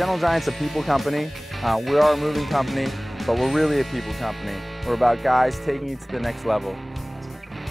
Gentle Giant's a people company. Uh, we are a moving company, but we're really a people company. We're about guys taking you to the next level.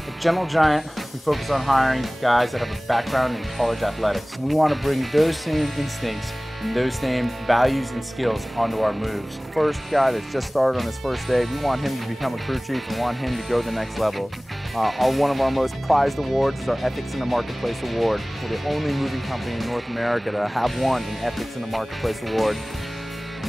At Gentle Giant, we focus on hiring guys that have a background in college athletics. We want to bring those same instincts and those same values and skills onto our moves. First guy that's just started on his first day, we want him to become a crew chief and want him to go to the next level. Uh, our, one of our most prized awards is our Ethics in the Marketplace Award. We're the only moving company in North America to have won an Ethics in the Marketplace Award.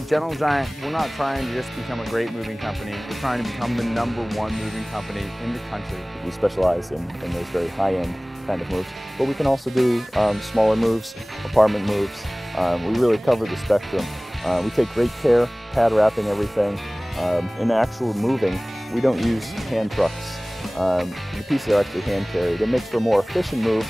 Gentle Giant, we're not trying to just become a great moving company. We're trying to become the number one moving company in the country. We specialize in, in those very high-end kind of moves, but we can also do um, smaller moves, apartment moves, um, we really cover the spectrum. Uh, we take great care, pad wrapping everything. Um, in actual moving, we don't use hand trucks. Um, the pieces are actually hand carried. It makes for a more efficient move.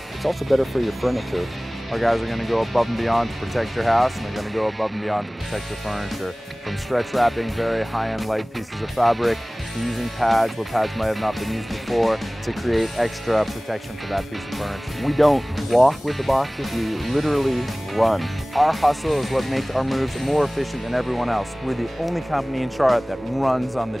It's also better for your furniture. Our guys are going to go above and beyond to protect your house, and they're going to go above and beyond to protect your furniture. From stretch wrapping very high-end light pieces of fabric, to using pads where pads might have not been used before, to create extra protection for that piece of furniture. We don't walk with the boxes, we literally run. Our hustle is what makes our moves more efficient than everyone else. We're the only company in Charlotte that runs on the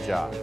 job.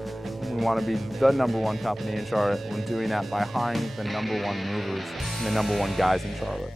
We want to be the number one company in Charlotte. We're doing that by hiring the number one movers and the number one guys in Charlotte.